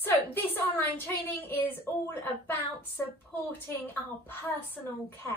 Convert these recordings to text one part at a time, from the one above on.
So this online training is all about supporting our personal care.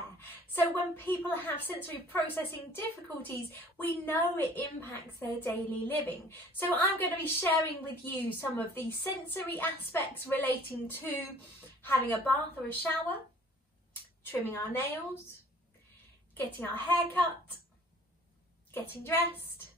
So when people have sensory processing difficulties, we know it impacts their daily living. So I'm going to be sharing with you some of the sensory aspects relating to having a bath or a shower, trimming our nails, getting our hair cut, getting dressed,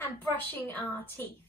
and brushing our teeth.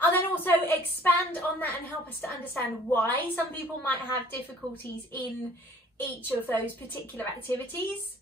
I'll then also expand on that and help us to understand why some people might have difficulties in each of those particular activities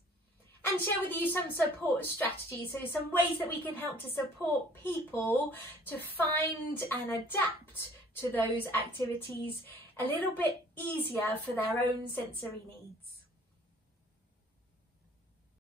and share with you some support strategies, so some ways that we can help to support people to find and adapt to those activities a little bit easier for their own sensory needs.